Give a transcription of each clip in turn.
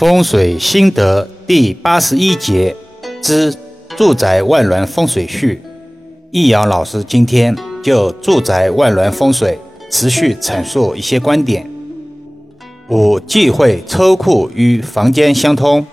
风水心得第八十一节之住宅外轮风水序。易阳老师今天就住宅外轮风水持续阐述一些观点。五忌讳车库与房间相通。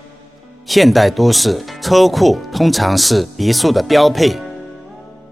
现代都市车库通常是别墅的标配，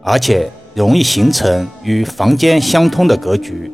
而且容易形成与房间相通的格局。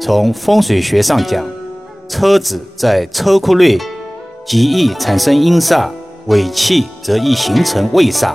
从风水学上讲，车子在车库内。极易产生阴煞，尾气则易形成胃煞。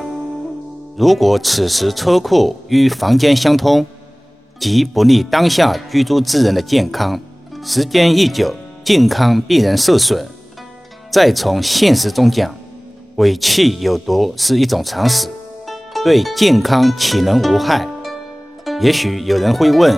如果此时车库与房间相通，即不利当下居住之人的健康。时间一久，健康必然受损。再从现实中讲，尾气有毒是一种常识，对健康岂能无害？也许有人会问：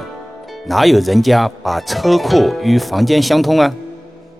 哪有人家把车库与房间相通啊？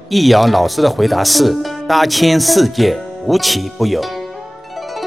易遥老师的回答是：大千世界无奇不有。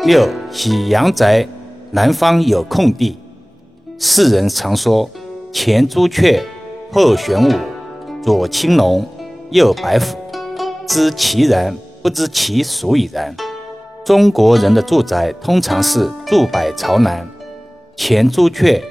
六喜阳宅南方有空地，世人常说前朱雀，后玄武，左青龙，右白虎，知其然，不知其所以然。中国人的住宅通常是坐北朝南，前朱雀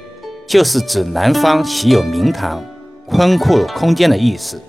就是指南方喜有明堂、宽阔空间的意思。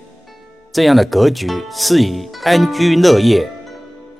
这样的格局适宜安居乐业，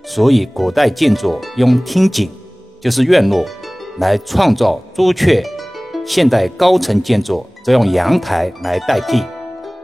所以古代建筑用厅井，就是院落，来创造朱雀；现代高层建筑则用阳台来代替。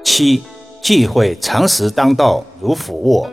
七忌讳长时当道如俯卧。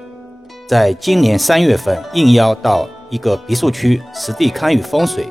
在今年三月份应邀到一个别墅区实地参与风水，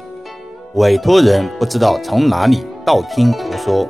委托人不知道从哪里道听途说，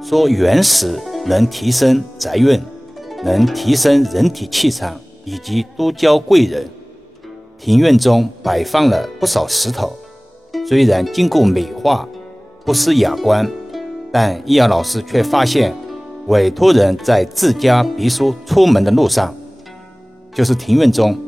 说原石能提升宅运。能提升人体气场以及多交贵人。庭院中摆放了不少石头，虽然经过美化，不失雅观，但易遥老师却发现，委托人在自家别墅出门的路上，就是庭院中，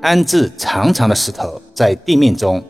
安置长长的石头在地面中，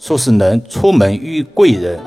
说是能出门遇贵人。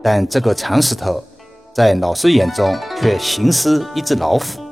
但这个长石头，在老师眼中却形似一只老虎。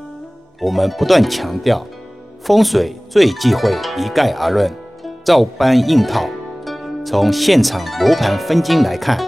我们不断强调，风水最忌讳一概而论，照搬硬套。从现场罗盘分金来看，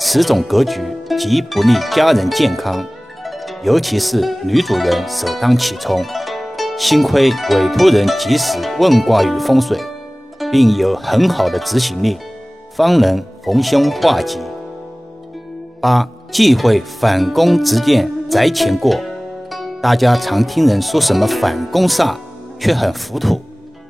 此种格局极不利家人健康，尤其是女主人首当其冲。幸亏委托人及时问卦与风水，并有很好的执行力，方能逢凶化吉。八忌讳反攻直谏宅前过。大家常听人说什么反攻煞，却很糊涂，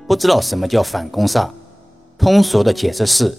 不知道什么叫反攻煞。通俗的解释是，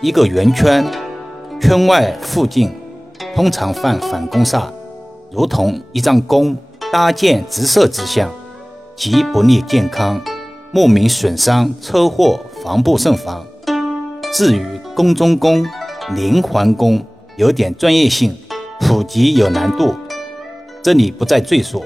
一个圆圈，圈外附近通常犯反攻煞，如同一张弓搭箭直射之象，极不利健康，莫名损伤、车祸，防不胜防。至于宫中宫、连环宫，有点专业性，普及有难度，这里不再赘述。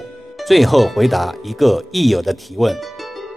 最后回答一个易友的提问：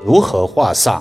如何化煞？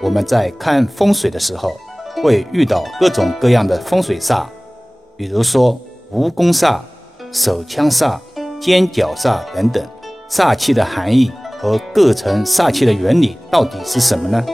我们在看风水的时候，会遇到各种各样的风水煞，比如说蜈蚣煞、手枪煞、尖角煞等等。煞气的含义和构成煞气的原理到底是什么呢？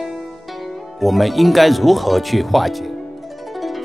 我们应该如何去化解？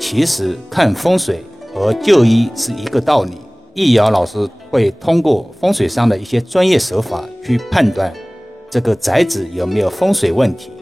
其实看风水和就医是一个道理。易遥老师会通过风水上的一些专业手法去判断这个宅子有没有风水问题，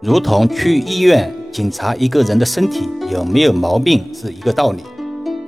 如同去医院检查一个人的身体有没有毛病是一个道理。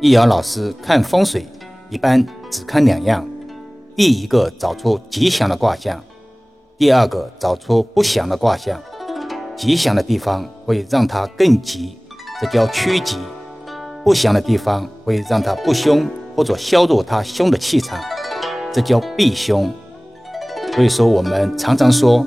易遥老师看风水一般只看两样：第一个找出吉祥的卦象，第二个找出不祥的卦象。吉祥的地方会让它更吉，这叫趋吉；不祥的地方会让它不凶。或者削弱他凶的气场，这叫避凶。所以说，我们常常说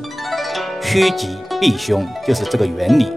趋吉避凶，就是这个原理。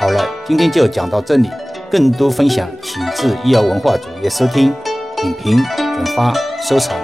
好了，今天就讲到这里。更多分享，请至医药文化主页收听、点评、转发、收藏。